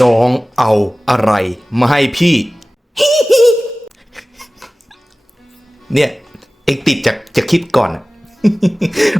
น้องเอาอะไรมาให้พี่ เนี่ย เอกติดจากจะคิดก่อน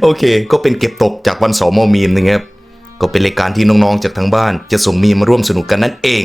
โอเค ก็เป็นเก็บตกจากวันสาร์มอมีมนะครับ ก็เป็นรายการที่น้องๆจากทางบ้าน จะส่งมีมาร่วมสนุกกันนั่นเอง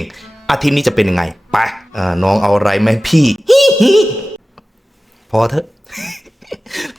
อาทิตย์นี้จะเป็นยังไง ไปน้องเอาอะไรมาให้พี่ พอเถอะ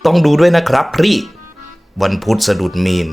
ต้องดูด้วยนะครับพี่ วันพุธสะดุดมีม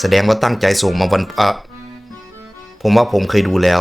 แสดงว่าตั้งใจส่งมาวันอะ ผมว่าผมเคยดูแล้ว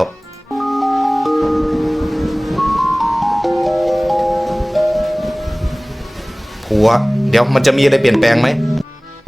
ผัว เดี๋ยวมันจะมีอะไรเปลี่ยนแปลงไหม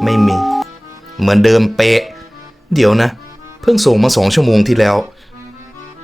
ไม่มี เหมือนเดิมเป๊ะ เดี๋ยวนะ เพิ่งส่งมาสองชั่วโมงที่แล้ว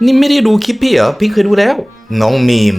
นี่ไม่ได้ดูคลิปพี่เหรอ พี่เคยดูแล้ว น้องมีม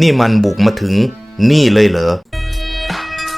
นี่มันบุกมาถึงนี่เลยเหรอ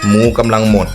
หมูกำลังหมด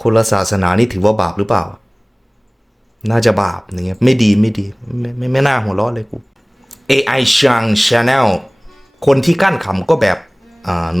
คนละศาสนานี่ถือว่าบาปหรือเปล่า น่าจะบาปอย่างเงี้ยไม่ดีไม่ดีไม่ไม่ไม่น่าหัวเราะเลยกู AI ชัง Channel คนที่กั้นขำก็แบบ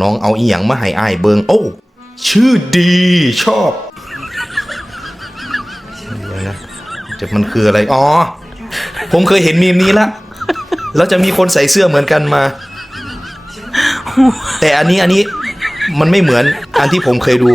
น้องเอาอีหยังมาให้อ้ายเบิงโอ้ชื่อดีชอบเดี๋ยวนะจะมันคืออะไร อ๋อ ผมเคยเห็นมีมนี้ละแล้วจะมีคนใส่เสื้อเหมือนกันมา แต่อันนี้อันนี้ มันไม่เหมือนอันที่ผมเคยดู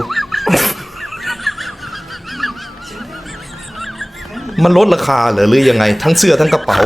มันลดราคาเหรอหรือยังไง ทั้งเสื้อทั้งกระเป๋า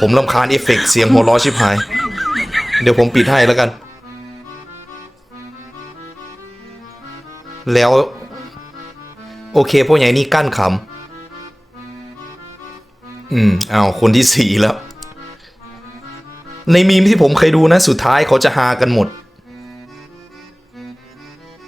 ผมลำคาญเอฟเฟกต์เสียงหัวเร้อชิบหาย เดี๋ยวผมปิดให้แล้วกัน แล้ว โอเคพวกใหญ่นี่กั้นขำอืมอ้าวคนที่สี่แล้ว ในมีมที่ผมเคยดูนะสุดท้ายเขาจะหากันหมด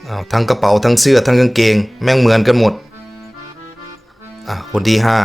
อ้าวทั้งกระเป๋าทั้งเสื้อทั้งกางเกง แม่งเหมือนกันหมดอะคนที่ห้า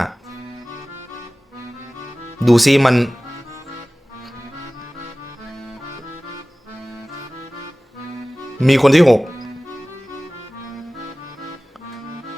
ดูซิมัน มีคนที่หก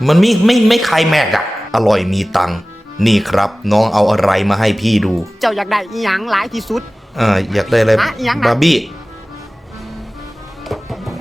มันไม่ไม่ไม่ใครแม็กอะอร่อยมีตังนี่ครับ น้องเอาอะไรมาให้พี่ดู เจ้าอยากได้อีหยังหลายที่สุด อ่าอยากได้อะไรฮะอีหยังนะ บาร์บี้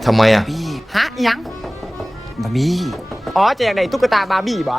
ทำไมอะบี้ฮะอีหยัง บะบี้อ๋อเจะอยากได้ตุ๊กตาบาร์บี้บ่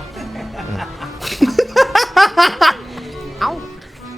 เอ้า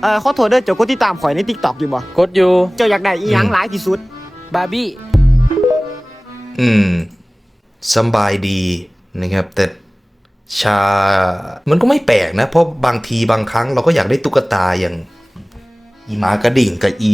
เออขอโทษเด้อเจ้าก็ติดตามข่อยในทิกตอกอยู่บ่ กดอยู่ เจ้าอยากได้อีหยังอืมหลายที่สุด บาร์บี้ อืมสำบายดีนะครับ แต่ชา มันก็ไม่แปลกนะ เพราะบางทีบางครั้งเราก็อยากได้ตุ๊กตาอย่าง อีหมากระดิ่งกับอี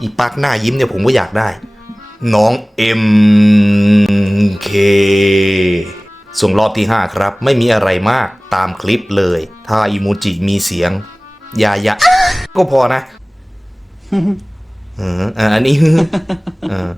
อีปักหน้ายิ้มเนี่ยผมก็อยากได้ น้อง MK ส่งรอบที่ 5 ครับ ไม่มีอะไรมากตามคลิปเลย ถ้าอีโมจิมีเสียง ยายะ ก็พอนะเอออันนี้เออ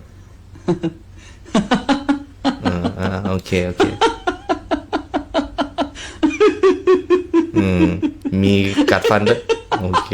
เอออ่าโอเค โอเคมมีกัดฟันด้วยโอเค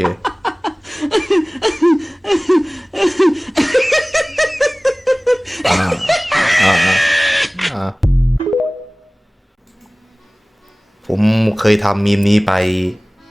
เคยทำมีมนี้ไป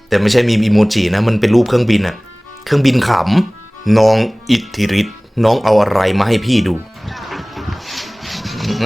แต่ไม่ใช่มีมอีโมจินะ มันเป็นรูปเครื่องบินอะเครื่องบินขำน้องอิทธิฤทธิ์น้องเอาอะไรมาให้พี่ดู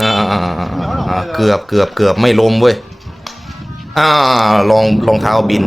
อ่าเกือบเกือบเกือบไม่ล้มเว้ยอ่าลองรองเท้าบิน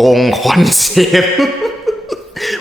ตรงคอนเซ็ปต์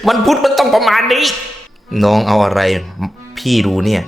มันพุทธมันต้องประมาณนี้ น้องเอาอะไรพี่ดูเนี่ย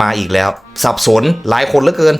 มาอีกแล้ว สับสนหลายคนเหลือเกิน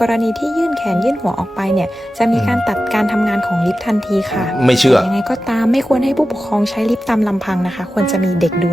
กรณีที่ยื่นแขนยื่นหัวออกไปเนี่ย จะมีการตัดการทำงานของลิฟต์ทันทีค่ะไม่เชื่อแต่ยังไงก็ตามไม่ควรให้ผู้ปกครองใช้ลิฟต์ตามลำพังนะคะ ควรจะมีเด็กดู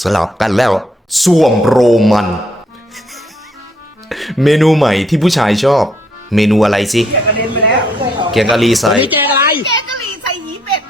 สลับกันแล้วส้วมโรมัน เมนูใหม่ที่ผู้ชายชอบ เมนูอะไรสิแกงกะเด็นไปแล้วแกงกะหรี่ใส่แกอะไรแกงกะหรี่ใส่หีเป็ด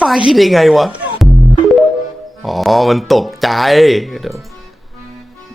ป้าคิดได้ไงวะ อ๋อ มันตกใจเดี๋ยว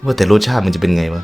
ว่าแต่รสชาติมันจะเป็นไงวะ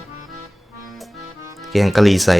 แกงกะหรี่ใส่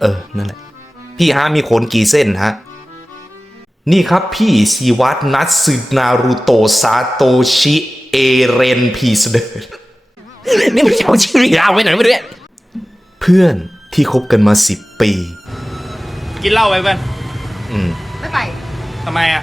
เออ นั่นแหละ พี่ฮะมีขนกี่เส้นฮะ นี่ครับพี่ซีวัตนัตสึนารูโตะซาโตชิ เอเรนพีสเดอร์นี่มันเอาชื่อเราไปไหนไม่รู้เนี่ยเพื่อนที่คบกันมาสิบปี กินเหล้าไปเพื่อน ม ไม่ไป ทำไมอะ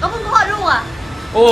ก็เพิ่งคลอดลูกอะ โอ้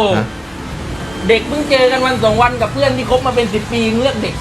เด็กเพิ่งเจอกันวันสองวันกับเพื่อนที่คบมาเป็นสิบปีเลือกเด็ก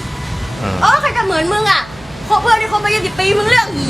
เออใครจะเหมือนมึงอะคบเพื่อนที่คบมาเป็นสิบปีมึงเลือกอี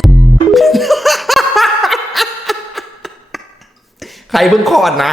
ใครเพิ่งคลอดนะ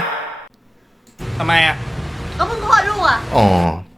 ทำไมอะ ก็เพิ่งคลอดลูกอะ อ๋อ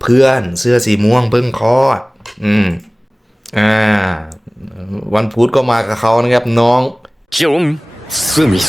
เพื่อนเสื้อสีม่วงเพิ่งคลอด อืม อ่า วันพุธก็มากับเขานะครับน้องจุ๋ม スミス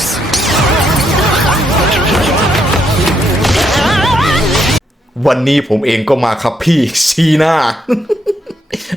วันนี้ผมเองก็มาครับพี่ ชีหน้า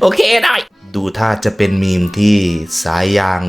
โอเคได้ ดูท่าจะเป็นมีมที่สายยาง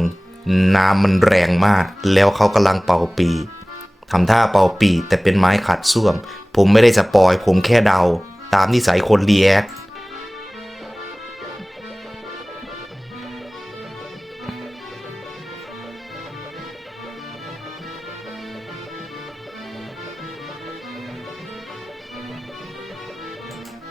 น้ำมันแรงมาก แล้วเขากำลังเป่าปีทำท่าเป่าปีแต่เป็นไม้ขัดส้วม ผมไม่ได้สปอย ผมแค่เดา ตามนิสัยคนรีแอค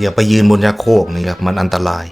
อย่าไปยืนบนชักโครกนะครับมันอันตราย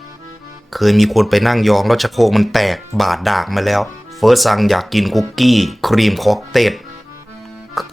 เคยมีคนไปนั่งยองแล้วชักโครกมันแตกบาดดากมาแล้ว เฟิร์สซังอยากกินคุกกี้ ครีมค็อกเทล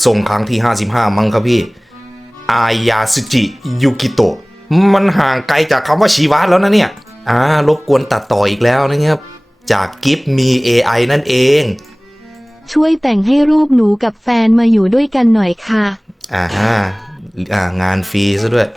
ส่งครั้งที่ 55 มั้งครับพี่ อายาสุจิยูกิโตะมันห่างไกลจากคำว่าชีวะแล้วนะเนี่ย อ่ารบกวนตัดต่ออีกแล้วนะครับ จากกิฟมี AI นั่นเอง ช่วยแต่งให้รูปหนูกับแฟนมาอยู่ด้วยกันหน่อยค่ะ อ่าฮะอ่างานฟรีซะด้วย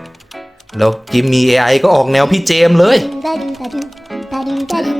แล้วกิฟมี AI ก็ออกแนวพี่เจมส์เลย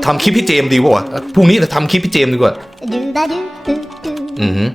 ทำคลิปพี่เจมส์ดีกว่าพรุ่งนี้จะทำคลิปพี่เจมส์ดีกว่าอือหือ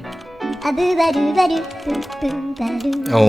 โอ้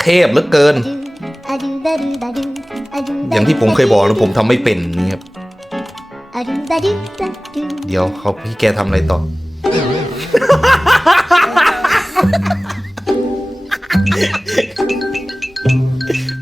เทพเหลือเกิน อย่างที่ผมเคยบอกแล้วผมทำไม่เป็นนี่ครับเดี๋ยวเขาพี่แกทำอะไรต่อ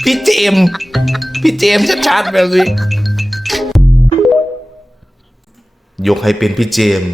พี่เจมส์พี่เจมส์ชัดๆแบบนี้ยกให้เป็นพี่เจมส์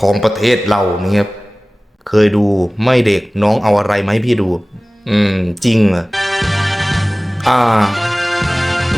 ของประเทศเรานี่ครับ เคยดูไม่เด็กน้องเอาอะไรมาให้พี่ดู อืม จริงเหรออ่า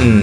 อืม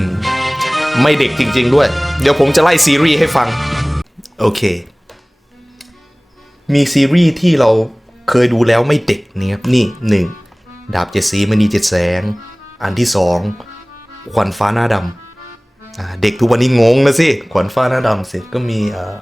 ไม่เด็กจริง ๆ ด้วย เดี๋ยวผมจะไล่ซีรีส์ให้ฟัง โอเค มีซีรีส์ที่เราเคยดูแล้วไม่เด็กเนี่ยครับ นี่หนึ่งดาบเจ็ดสีมณีเจ็ดแสง อันที่สองขวัญฟ้าหน้าดำอ่าเด็กทุกวันนี้งงนะสิขวัญฟ้าหน้าดำเสร็จก็มีเอ่อ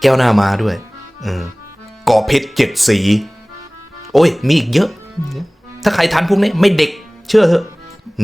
แก้วหน้ามาด้วยเออเกาะเพชรเจ็ดสี โอ้ย มีอีกเยอะ ถ้าใครทันพวกนี้ไม่เด็กเชื่อเถอะ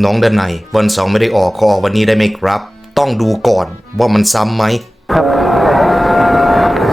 น้องด้านในวันเสาร์ไม่ได้ออกขออกวันนี้ได้ไหมครับ ต้องดูก่อนว่ามันซ้ำไหม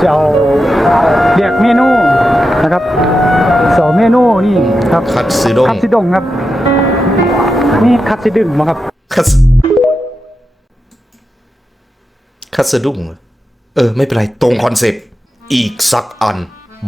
จะเอาเรียกเมนูนะครับสองเมนูนี่ครับคัตสึด้งคัตซิดงครับ นี่คัตซิดึงมั้งครับคัสึคัสดุ้งเออ ไม่เป็นไรตรงคอนเซปต์อีกสักอัน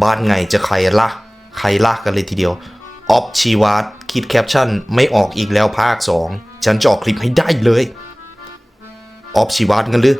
บ้านไงจะใครละใครละกันเลยทีเดียว ออฟชีวาร์คิดแคปชั่น ไม่ออกอีกแล้วภาค 2 ฉันจะออกคลิปให้ได้เลย ออฟชีวาร์กันหรือ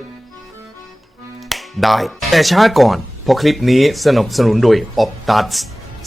ได้ แต่ช้าก่อนเพราะคลิปนี้สนับสนุนโดย Optus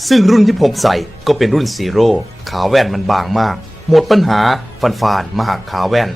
ซึ่งรุ่นที่ผมใส่ก็เป็นรุ่นซีโร่ขาแว่นมันบางมาก หมดปัญหาฟันฟานมหักขาแว่น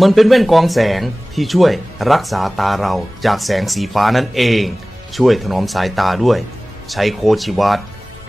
มันเป็นแว่นกองแสงที่ช่วยรักษาตาเราจากแสงสีฟ้านั่นเอง ช่วยถนอมสายตาด้วย ใช้โคชิวัต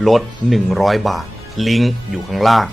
ลด 100 บาท ลิงก์อยู่ข้างล่าง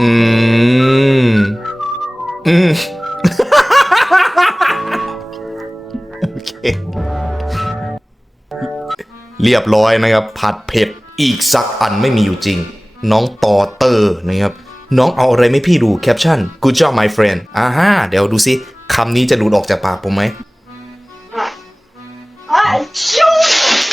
อืม อืม โอเค เรียบร้อยนะครับ ผัดเผ็ดอีกสักอันไม่มีอยู่จริง น้องต่อเตอร์นะครับน้องเอาอะไรไม่พี่ดูแคปชั่น Good job my friend อ่าฮะเดี๋ยวดูซิคำนี้จะหลุดออกจากปากผมไหม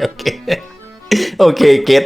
โอเค โอเค เก็ต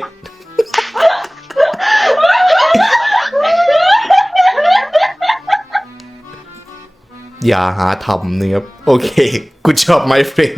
อย่าหาทำเนะครับโอเค กูชอบ my friend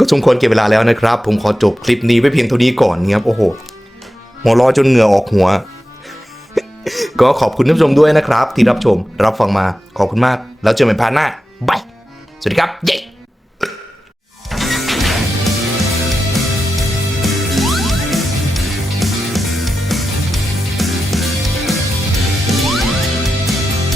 ก็สมควรเก็บเวลาแล้วนะครับ ผมขอจบคลิปนี้ไว้เพียงเท่านี้ก่อนนะครับ โอ้โหหมอรอจนเหงื่อออกหัว ก็ขอบคุณท่านผู้ชมด้วยนะครับ ที่รับชมรับฟังมาขอบคุณมาก แล้วเจอกันใหม่พาร์ทหน้าบายสวัสดีครับเย้